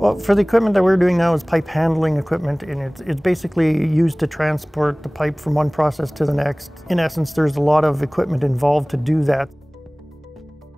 Well, for the equipment that we're doing now is pipe handling equipment, and it's, it's basically used to transport the pipe from one process to the next. In essence, there's a lot of equipment involved to do that.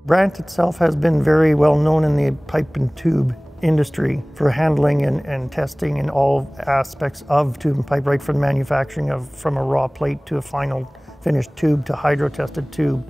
Brandt itself has been very well known in the pipe and tube industry for handling and, and testing in all aspects of tube and pipe, right from the manufacturing of from a raw plate to a final finished tube to hydro-tested tube.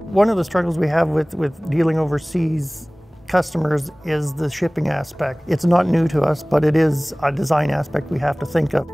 One of the struggles we have with, with dealing overseas customers is the shipping aspect. It's not new to us, but it is a design aspect we have to think of.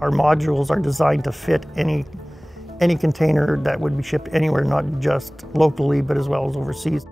Our modules are designed to fit any, any container that would be shipped anywhere, not just locally, but as well as overseas.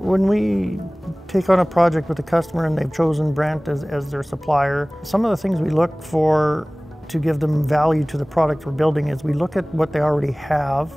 When we take on a project with a customer and they've chosen Brandt as, as their supplier, some of the things we look for to give them value to the product we're building is we look at what they already have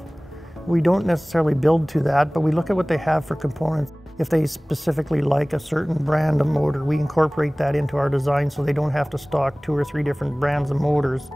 we don't necessarily build to that, but we look at what they have for components. If they specifically like a certain brand of motor, we incorporate that into our design so they don't have to stock two or three different brands of motors.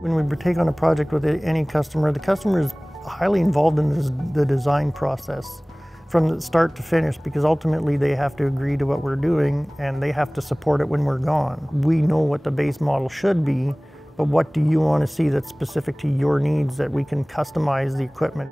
When we take on a project with any customer, the customer is highly involved in the design process from the start to finish because ultimately they have to agree to what we're doing and they have to support it when we're gone. We know what the base model should be, but what do you want to see that's specific to your needs that we can customize the equipment?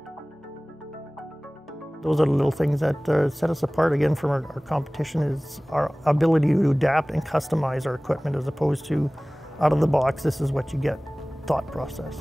Those are the little things that uh, set us apart again from our, our competition is our ability to adapt and customize our equipment as opposed to out of the box, this is what you get thought process.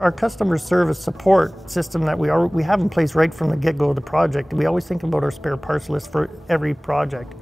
Our customer service support system that we, are, we have in place right from the get-go of the project, we always think about our spare parts list for every project.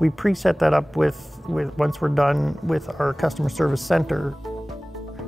We preset that up with, with once we're done with our customer service center.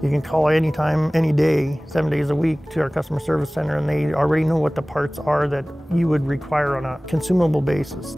You can call anytime, any day, seven days a week to our customer service center and they already know what the parts are that you would require on a consumable basis.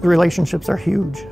The relationships are huge.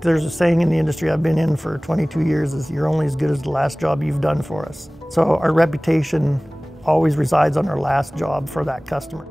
There's a saying in the industry I've been in for 22 years is you're only as good as the last job you've done for us. So our reputation always resides on our last job for that customer.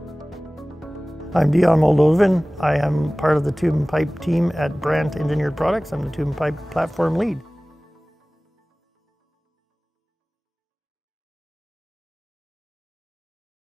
I'm Dion Moldovan. I am part of the Tube and Pipe team at Brandt Engineered Products. I'm the Tube and Pipe platform lead.